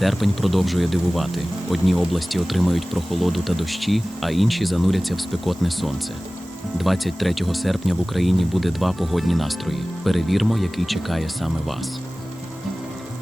Серпень продовжує дивувати. Одні області отримають прохолоду та дощі, а інші зануряться в спекотне сонце. 23 серпня в Україні буде два погодні настрої. Перевірмо, який чекає саме вас.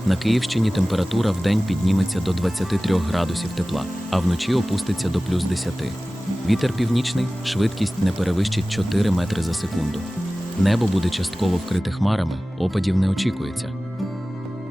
На Київщині температура в день підніметься до 23 градусів тепла, а вночі опуститься до плюс 10. Вітер північний, швидкість не перевищить 4 метри за секунду. Небо буде частково вкрите хмарами, опадів не очікується.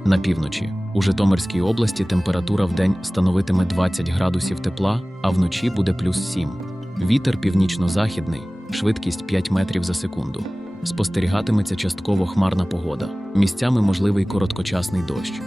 На півночі у Житомирській області температура в день становитиме 20 градусів тепла, а вночі буде плюс 7. Вітер північно-західний, швидкість 5 метрів за секунду. Спостерігатиметься частково хмарна погода. Місцями можливий короткочасний дощ.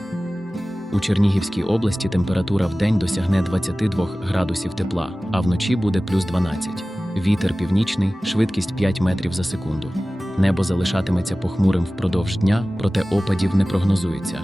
У Чернігівській області температура в день досягне 22 градусів тепла, а вночі буде плюс 12. Вітер північний, швидкість 5 метрів за секунду. Небо залишатиметься похмурим впродовж дня, проте опадів не прогнозується.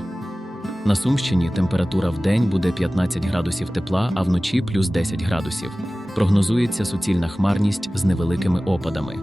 На Сумщині температура в день буде 15 градусів тепла, а вночі плюс 10 градусів. Прогнозується суцільна хмарність з невеликими опадами.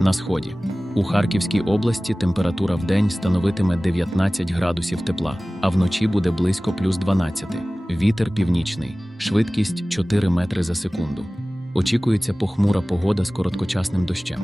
На сході у Харківській області температура в день становитиме 19 градусів тепла, а вночі буде близько плюс 12. Вітер північний, швидкість 4 метри за секунду. Очікується похмура погода з короткочасним дощем.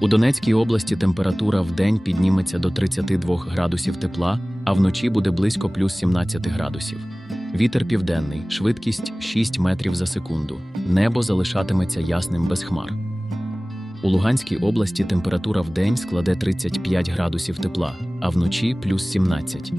У Донецькій області температура в день підніметься до 32 градусів тепла, а вночі буде близько плюс 17 градусів. Вітер південний, швидкість 6 метрів за секунду. Небо залишатиметься ясним без хмар. У Луганській області температура в день складе 35 градусів тепла, а вночі плюс 17.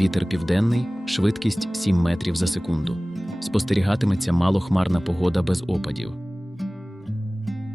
Вітер південний, швидкість 7 метрів за секунду. Спостерігатиметься малохмарна погода без опадів.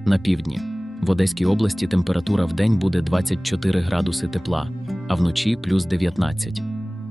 На півдні. В Одеській області температура в день буде 24 градуси тепла, а вночі плюс 19.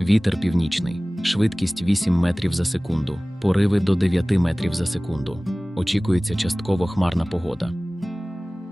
Вітер північний, швидкість 8 метрів за секунду, пориви до 9 метрів за секунду. Очікується частково хмарна погода.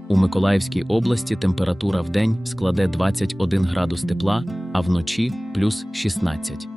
У Миколаївській області температура в день складе 21 градус тепла, а вночі плюс 16.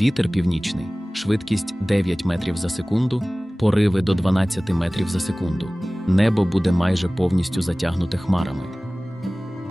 Вітер північний, швидкість 9 метрів за секунду, пориви до 12 метрів за секунду. Небо буде майже повністю затягнуте хмарами.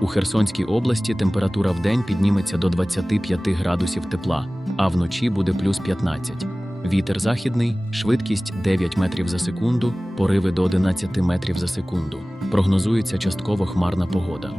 У Херсонській області температура в день підніметься до 25 градусів тепла, а вночі буде плюс 15. Вітер західний, швидкість 9 метрів за секунду, пориви до 11 метрів за секунду. Прогнозується частково хмарна погода.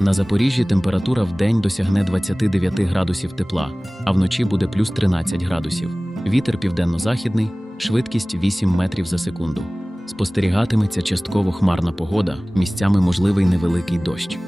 На Запоріжжі температура в день досягне 29 градусів тепла, а вночі буде плюс 13 градусів. Вітер південно-західний, швидкість 8 метрів за секунду. Спостерігатиметься частково хмарна погода, місцями можливий невеликий дощ.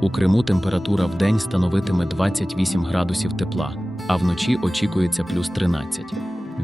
У Криму температура в день становитиме 28 градусів тепла, а вночі очікується плюс 13.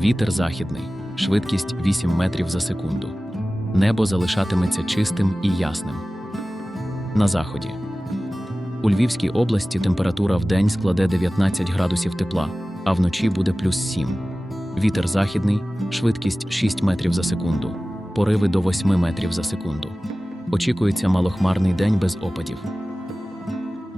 Вітер західний, швидкість 8 метрів за секунду. Небо залишатиметься чистим і ясним. На заході. У Львівській області температура в день складе 19 градусів тепла, а вночі буде плюс 7. Вітер західний, швидкість 6 метрів за секунду, пориви до 8 метрів за секунду. Очікується малохмарний день без опадів.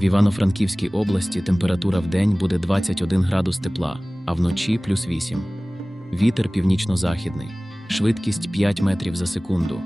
В Івано-Франківській області температура в день буде 21 градус тепла, а вночі плюс 8. Вітер північно-західний, швидкість 5 метрів за секунду,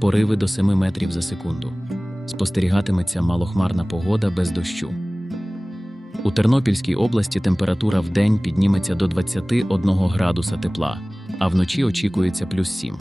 пориви до 7 метрів за секунду. Спостерігатиметься малохмарна погода без дощу. У Тернопільській області температура в день підніметься до 21 градуса тепла, а вночі очікується плюс 7.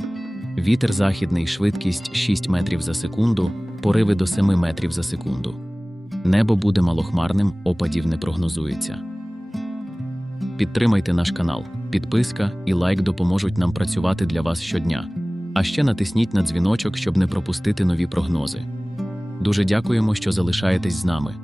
Вітер західний, швидкість 6 метрів за секунду, пориви до 7 метрів за секунду. Небо буде малохмарним, опадів не прогнозується. Підтримайте наш канал. Підписка і лайк допоможуть нам працювати для вас щодня. А ще натисніть на дзвіночок, щоб не пропустити нові прогнози. Дуже дякуємо, що залишаєтесь з нами.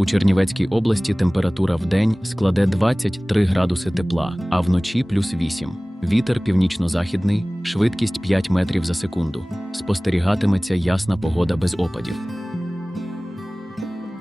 У Чернівецькій області температура в день складе 23 градуси тепла, а вночі плюс 8. Вітер північно-західний, швидкість 5 метрів за секунду. Спостерігатиметься ясна погода без опадів.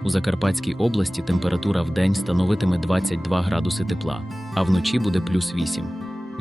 У Закарпатській області температура в день становитиме 22 градуси тепла, а вночі буде плюс 8.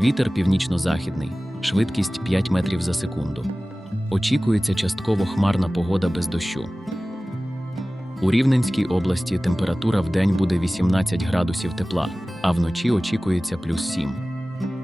Вітер північно-західний, швидкість 5 метрів за секунду. Очікується частково хмарна погода без дощу. У Рівненській області температура в день буде 18 градусів тепла, а вночі очікується плюс 7.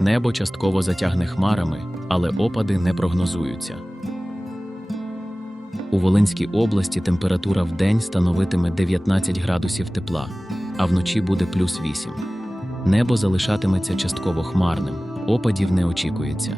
Небо частково затягне хмарами, але опади не прогнозуються. У Волинській області температура в день становитиме 19 градусів тепла, а вночі буде плюс 8. Небо залишатиметься частково хмарним, опадів не очікується.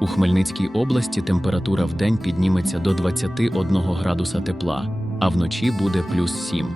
У Хмельницькій області температура в день підніметься до 21 градуса тепла, а вночі буде плюс 7.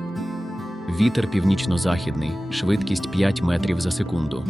Вітер північно-західний, швидкість 5 метрів за секунду.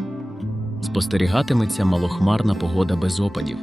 Спостерігатиметься малохмарна погода без опадів.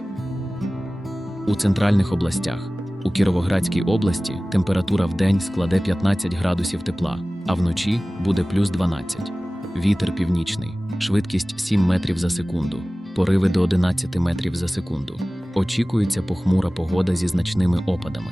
У центральних областях. У Кіровоградській області температура в день складе 15 градусів тепла, а вночі буде плюс 12. Вітер північний, швидкість 7 метрів за секунду, пориви до 11 метрів за секунду. Очікується похмура погода зі значними опадами.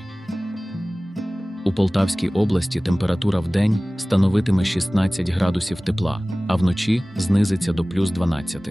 У Полтавській області температура в день становитиме 16 градусів тепла, а вночі знизиться до плюс 12.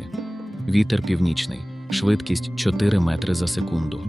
Вітер північний, швидкість 4 метри за секунду.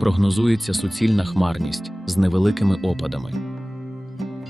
Прогнозується суцільна хмарність з невеликими опадами.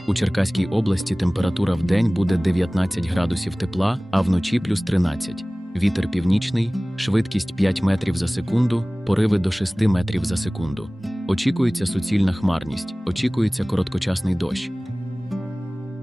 У Черкаській області температура в день буде 19 градусів тепла, а вночі плюс 13. Вітер північний, швидкість 5 метрів за секунду, пориви до 6 метрів за секунду. Очікується суцільна хмарність, очікується короткочасний дощ.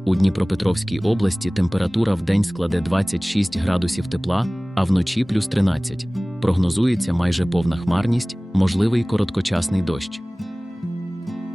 У Дніпропетровській області температура в день складе 26 градусів тепла, а вночі плюс 13. Прогнозується майже повна хмарність, можливий короткочасний дощ.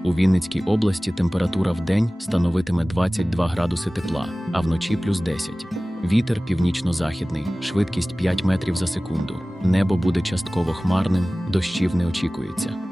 У Вінницькій області температура в день становитиме 22 градуси тепла, а вночі плюс 10. Вітер північно-західний, швидкість 5 метрів за секунду. Небо буде частково хмарним, дощів не очікується.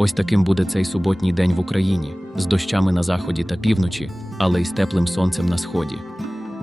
Ось таким буде цей суботній день в Україні з дощами на заході та півночі, але й з теплим сонцем на сході.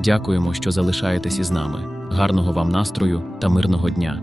Дякуємо, що залишаєтесь із нами. Гарного вам настрою та мирного дня!